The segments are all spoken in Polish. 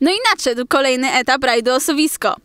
No i nadszedł kolejny etap rajdu Osuwisko.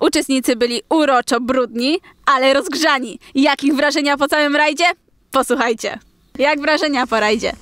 Uczestnicy byli uroczo brudni, ale rozgrzani. Jakich wrażenia po całym rajdzie? Posłuchajcie. Jak wrażenia po rajdzie?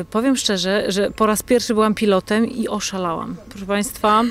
Y, Powiem szczerze, że po raz pierwszy byłam pilotem i oszalałam. Proszę Państwa,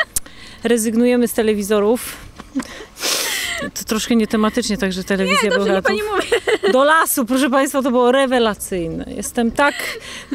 rezygnujemy z telewizorów. To troszkę nietematycznie, także telewizja była nie pani mówi. do lasu, proszę Państwa, to było rewelacyjne. Jestem tak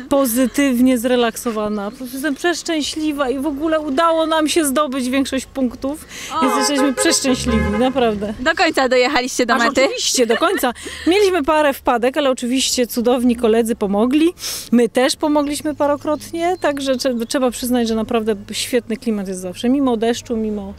pozytywnie zrelaksowana, jestem przeszczęśliwa i w ogóle udało nam się zdobyć większość punktów, więc jesteśmy przeszczęśliwi, naprawdę. Do końca dojechaliście do Aż mety. oczywiście, do końca. Mieliśmy parę wpadek, ale oczywiście cudowni koledzy pomogli. My też pomogliśmy parokrotnie, także trze- trzeba przyznać, że naprawdę świetny klimat jest zawsze. Mimo deszczu, mimo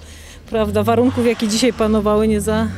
prawda, warunków, jakie dzisiaj panowały, nie za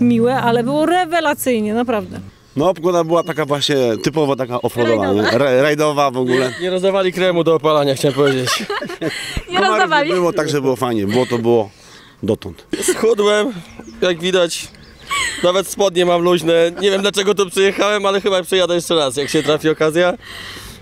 miłe, ale było rewelacyjnie, naprawdę. No, pogoda była taka właśnie typowo taka offroadowa? Ra- rajdowa w ogóle. Nie rozdawali kremu do opalania, chciałem powiedzieć. Nie rozdawali. Nie było tak, że było fajnie. Było to było dotąd. Schudłem, jak widać. Nawet spodnie mam luźne. Nie wiem dlaczego tu przyjechałem, ale chyba przyjadę jeszcze raz, jak się trafi okazja.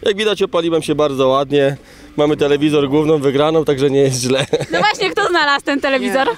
Jak widać opaliłem się bardzo ładnie. Mamy telewizor główną wygraną, także nie jest źle. No właśnie, kto znalazł ten telewizor?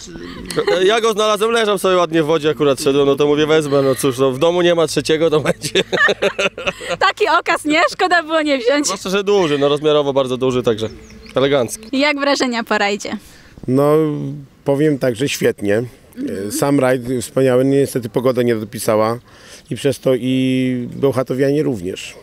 Ja go znalazłem, leżał sobie ładnie w wodzie, akurat szedłem, no to mówię wezmę, no cóż, no w domu nie ma trzeciego, to będzie. Taki okaz, nie? Szkoda było nie wziąć. Zwłaszcza, że duży, no rozmiarowo bardzo duży, także elegancki. Jak wrażenia po rajdzie? No, powiem tak, że świetnie. E, Sam rajd wspaniały, niestety pogoda nie dopisała i przez to i Bełchatowianie również.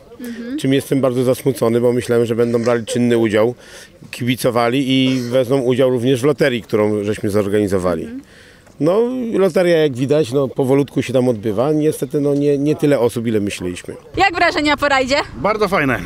Czym jestem bardzo zasmucony, bo myślałem, że będą brali czynny udział, kibicowali i wezmą udział również w loterii, którą żeśmy zorganizowali. No, loteria jak widać, no, powolutku się tam odbywa. Niestety no, nie, nie tyle osób, ile myśleliśmy. Jak wrażenia po rajdzie? Bardzo fajne.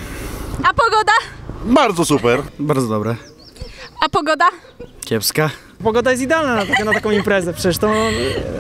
A pogoda? Bardzo super. Bardzo dobre. A pogoda? Kiepska. Pogoda jest idealna na, takie, na taką imprezę. Przecież to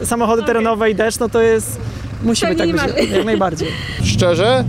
e, samochody terenowe i deszcz, no to jest. Musi być tak być, jak najbardziej. Szczerze,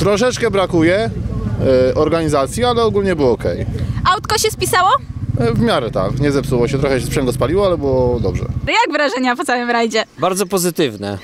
troszeczkę brakuje e, organizacji, ale ogólnie było ok. Autko się spisało? W miarę tak, nie zepsuło się, trochę się sprzęgło spaliło, ale było dobrze. Jak wrażenia po całym rajdzie? Bardzo pozytywne.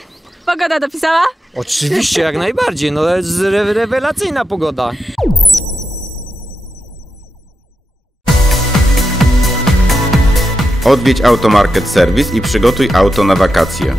Pogoda dopisała? Oczywiście, jak najbardziej. No jest re rewelacyjna pogoda. Odwiedź Automarket Service i przygotuj auto na wakacje.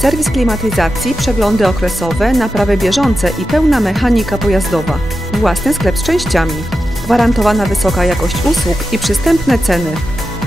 Serwis klimatyzacji, przeglądy okresowe, naprawy bieżące i pełna mechanika pojazdowa. Własny sklep z częściami. Gwarantowana wysoka jakość usług i przystępne ceny.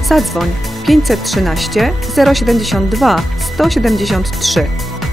Zadzwoń 513 072 173.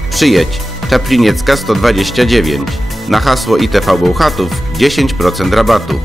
Przyjedź. Czapliniecka 129. Na hasło ITV Bełchatów 10% rabatu.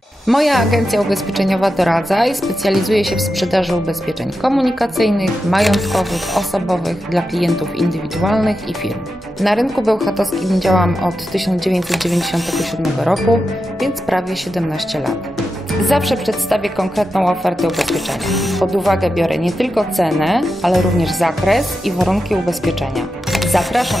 Moja agencja ubezpieczeniowa doradza i specjalizuje się w sprzedaży ubezpieczeń komunikacyjnych, majątkowych, osobowych dla klientów indywidualnych i firm. Na rynku bełchatowskim działam od 1997 roku, więc prawie 17 lat. Zawsze przedstawię konkretną ofertę ubezpieczenia. Pod uwagę biorę nie tylko cenę, ale również zakres i warunki ubezpieczenia. Zapraszam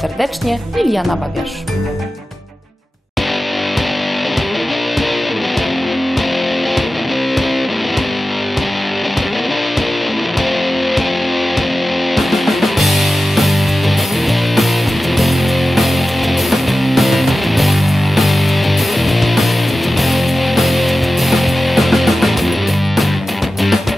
serdecznie, Liliana Babiarz.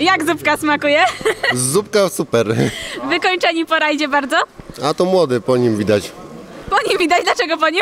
Jak zupka smakuje? Zupka super. Wykończeni po rajdzie bardzo? A to młody po nim widać. Po nim widać, dlaczego po nim?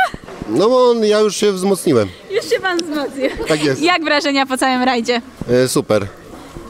No bo ja już się wzmocniłem. Już się pan wzmocnił. Tak jest. Jak wrażenia po całym rajdzie? E, super.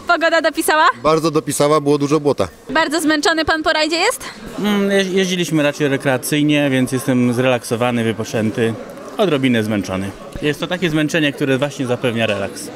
Pogoda dopisała? Bardzo dopisała, było dużo błota. Bardzo zmęczony pan po rajdzie jest? Mm, je- Jeździliśmy raczej rekreacyjnie, więc jestem zrelaksowany, wypoczęty, odrobinę zmęczony. Jest to takie zmęczenie, które właśnie zapewnia relaks.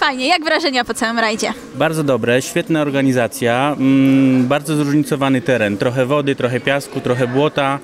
Fajnie. Jak wrażenia po całym rajdzie? Bardzo dobre, świetna organizacja, mm, bardzo zróżnicowany teren. Trochę wody, trochę piasku, trochę błota,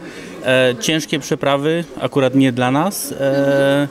e, ciężkie przeprawy, akurat nie dla nas, e,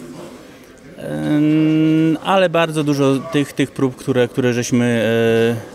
em, ale bardzo dużo tych, tych prób, które, które żeśmy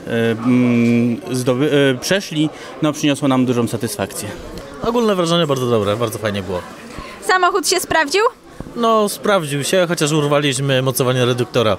e, e, mm, zdoby, e, przeszli, no, przyniosło nam dużą satysfakcję. Ogólne wrażenie bardzo dobre, bardzo fajnie było. Samochód się sprawdził? No, sprawdził się, chociaż urwaliśmy mocowanie reduktora.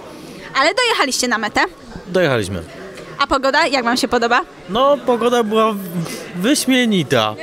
Ale dojechaliście na metę. Dojechaliśmy. A pogoda, jak wam się podoba? No, pogoda była wyśmienita.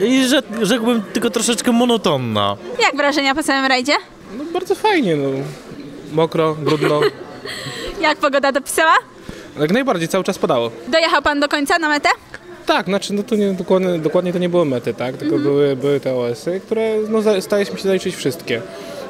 I że, rzekłbym tylko troszeczkę monotonna. Jak wrażenia po całym rajdzie? No bardzo fajnie, no. Mokro, brudno. Jak pogoda dopisała? Jak najbardziej, cały czas padało. Dojechał pan do końca na metę? Tak, znaczy no to nie, dokładnie, dokładnie to nie były mety, tak? Tylko były, były te OS-y, które no, staraliśmy się zaliczyć wszystkie.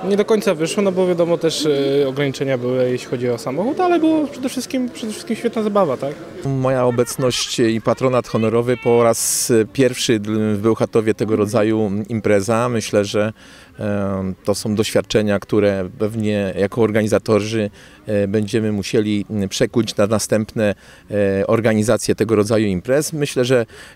Nie do końca wyszło, no bo wiadomo też e, ograniczenia były, jeśli chodzi o samochód, ale było przede wszystkim, przede wszystkim świetna zabawa, tak? Moja obecność i patronat honorowy po raz pierwszy w Bełchatowie tego rodzaju impreza. Myślę, że e, to są doświadczenia, które pewnie jako organizatorzy e, będziemy musieli przekuć na następne e, organizacje tego rodzaju imprez. Myślę, że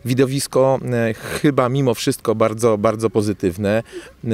widowisko e, chyba mimo wszystko bardzo, bardzo pozytywne. E,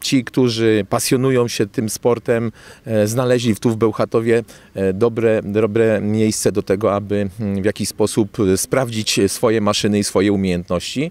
Ci, którzy pasjonują się tym sportem, e, znaleźli tu w Bełchatowie e, dobre, dobre miejsce do tego, aby mm, w jakiś sposób e, sprawdzić swoje maszyny i swoje umiejętności.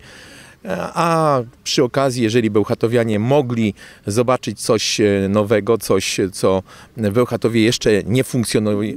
E, A przy okazji, jeżeli Bełchatowianie mogli zobaczyć coś e, nowego, coś, e, co w Bełchatowie jeszcze nie,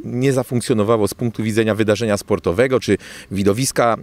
nie zafunkcjonowało z punktu widzenia wydarzenia sportowego czy widowiska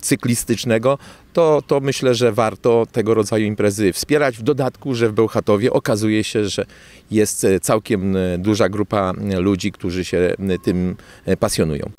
cyklistycznego, to, to myślę, że warto tego rodzaju imprezy wspierać. W dodatku, że w Bełchatowie okazuje się, że jest całkiem duża grupa ludzi, którzy się tym pasjonują.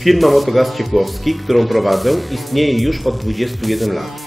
Firma Motogaz Ciepłowski, którą prowadzę, istnieje już od 21 lat.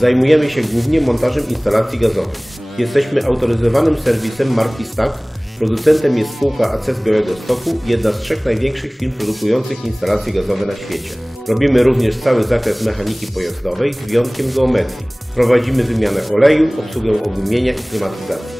Zajmujemy się głównie montażem instalacji gazowych. Jesteśmy autoryzowanym serwisem marki Stack. Producentem jest spółka AC z Białegostoku, jedna z trzech największych firm produkujących instalacje gazowe na świecie. Robimy również cały zakres mechaniki pojazdowej z wyjątkiem geometrii. Prowadzimy wymianę oleju, obsługę ogumienia i klimatyzacji.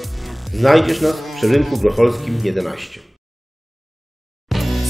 Znajdziesz nas przy rynku Grocholskim 11.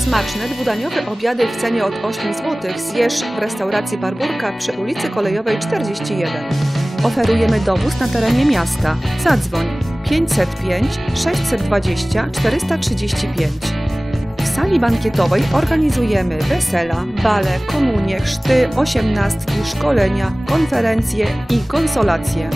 Smaczne dwudaniowe obiady w cenie od 8 zł zjesz w restauracji Barburka przy ulicy Kolejowej 41. Oferujemy dowóz na terenie miasta. Zadzwoń 505 620 435. W sali bankietowej organizujemy wesela, bale, komunie, chrzty, osiemnastki, szkolenia, konferencje i konsolacje.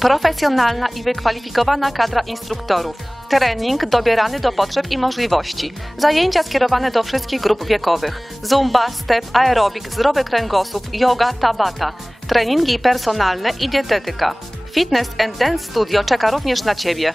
Profesjonalna i wykwalifikowana kadra instruktorów. Trening dobierany do potrzeb i możliwości. Zajęcia skierowane do wszystkich grup wiekowych. Zumba, step, aerobik, zdrowy kręgosłup, yoga, tabata. Treningi personalne i dietetyka. Fitness and Dance Studio czeka również na Ciebie.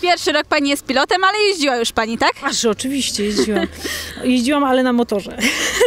Pierwszy rok pani jest pilotem, ale jeździła już pani, tak? Aż oczywiście jeździłam. Jeździłam, ale na motorze.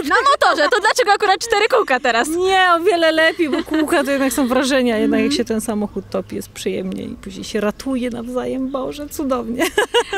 Na motorze, to dlaczego akurat cztery kółka teraz? Nie, o wiele lepiej, bo kółka to jednak są wrażenia. Jednak jak się ten samochód topi, jest przyjemnie i później się ratuje nawzajem. Boże, cudownie.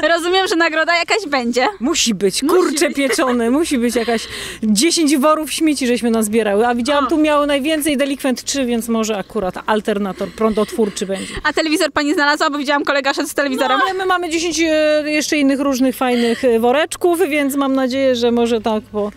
Rozumiem, że nagroda jakaś będzie. Musi być, kurcze pieczone, musi być jakaś 10 worów śmieci, żeśmy nazbierały. A widziałam, tu miały najwięcej delikwent 3, więc może akurat alternator prądotwórczy będzie. A telewizor pani znalazła, bo widziałam kolega szedł z telewizorem. No, ale my mamy 10 e, jeszcze innych różnych fajnych e, woreczków, więc mam nadzieję, że może tak, bo...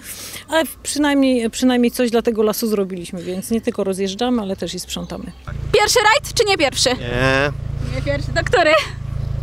Ale przynajmniej, przynajmniej coś dla tego lasu zrobiliśmy, więc nie tylko rozjeżdżamy, ale też i sprzątamy. Pierwszy rajd czy nie pierwszy? Nie. Nie pierwszy. To który?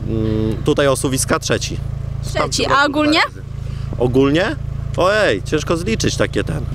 Mm, tutaj osuwiska trzeci. Trzeci. A ogólnie? Ogólnie? Ojej, ciężko zliczyć takie ten.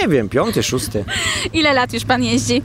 Nie wiem, piąty, szósty. Ile lat już pan jeździ?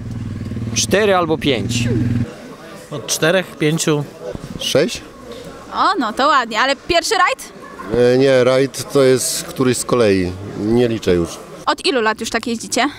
Cztery albo pięć. Od czterech, pięciu. Sześć? O, no to ładnie. Ale pierwszy rajd? E, nie, rajd to jest któryś z kolei. Nie liczę już. Od ilu lat już tak jeździcie?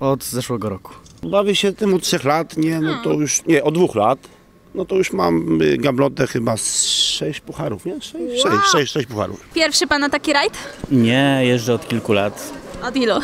Od zeszłego roku. Bawię się tym od trzech lat, nie, no to już, nie, od dwóch lat. no to już mam y, gablotę chyba z sześć pucharów, nie? Sześć, Wow. sześć, sześć, sześć pucharów. Pierwszy pan na taki rajd? Nie, jeżdżę od kilku lat. Od ilu?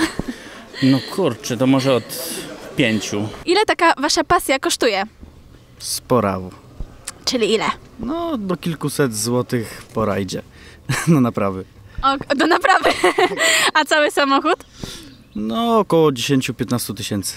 No kurczę, to może od pięciu. Ile taka wasza pasja kosztuje? Spora. Czyli ile? No, do kilkuset złotych po rajdzie. No naprawy. O, do naprawy. A cały samochód? No, około 10-15 tysięcy.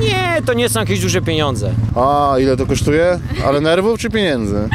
Nie, to nie są jakieś duże pieniądze. A ile to kosztuje? Ale nerwów czy pieniędzy?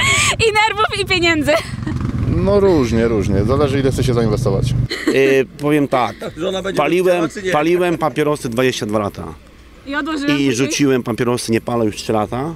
I nerwów, i pieniędzy. No różnie, różnie. Zależy ile chcecie zainwestować. Y, powiem tak, paliłem, paliłem papierosy 22 lata I odłożyłem i rzuciłem papierosy, nie palę już 3 lata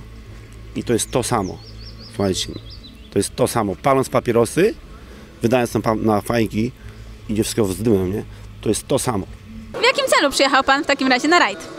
i to jest to samo. Słuchajcie, to jest to samo. Paląc papierosy, wydając na, na fajki, idzie wszystko z dymem, nie? To jest to samo. W jakim celu przyjechał pan w takim razie na rajd?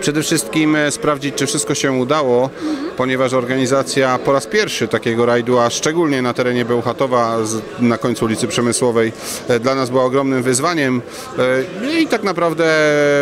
Przede wszystkim e, sprawdzić, czy wszystko się udało, ponieważ organizacja po raz pierwszy takiego rajdu, a szczególnie na terenie Bełchatowa na końcu ulicy Przemysłowej, e, dla nas była ogromnym wyzwaniem E, i tak naprawdę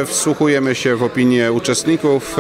wsłuchujemy się w opinię uczestników,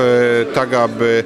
tak aby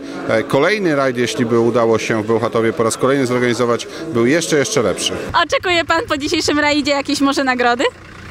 kolejny rajd, jeśli by udało się w Bełchatowie po raz kolejny zorganizować, był jeszcze, jeszcze lepszy. Oczekuje pan po dzisiejszym rajdzie jakieś może nagrody?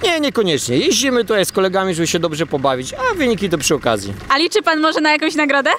Nie, niekoniecznie. Jeździmy tutaj z kolegami, żeby się dobrze pobawić, a wyniki to przy okazji. A liczy pan może na jakąś nagrodę?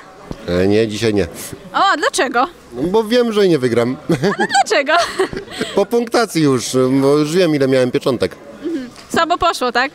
E, nie, dzisiaj nie. O, dlaczego? No, bo wiem, że nie wygram. Dlaczego? po punktacji już, bo już wiem ile miałem pieczątek. Słabo poszło, tak?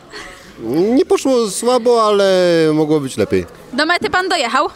Nie poszło słabo, ale mogło być lepiej. Do mety pan dojechał?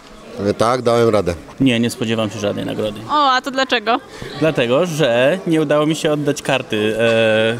E, tak, dałem radę. Nie, nie spodziewam się żadnej nagrody. O, a to dlaczego? Dlatego, że nie udało mi się oddać karty, e,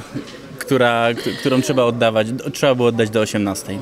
która, którą trzeba oddawać. Trzeba było oddać do 18.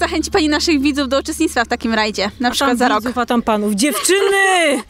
zachęci pani naszych widzów do uczestnictwa w takim rajdzie? Na A przykład za rok. widzów, a tam panów. Dziewczyny!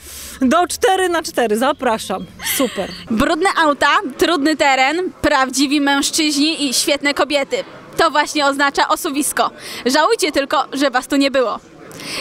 Do 4 na 4 zapraszam. Super. Brudne auta, trudny teren, prawdziwi mężczyźni i świetne kobiety. To właśnie oznacza osuwisko. Żałujcie tylko, że was tu nie było.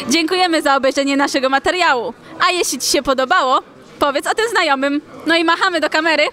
Dziękujemy za obejrzenie naszego materiału. A jeśli ci się podobało, powiedz o tym znajomym. No i machamy do kamery.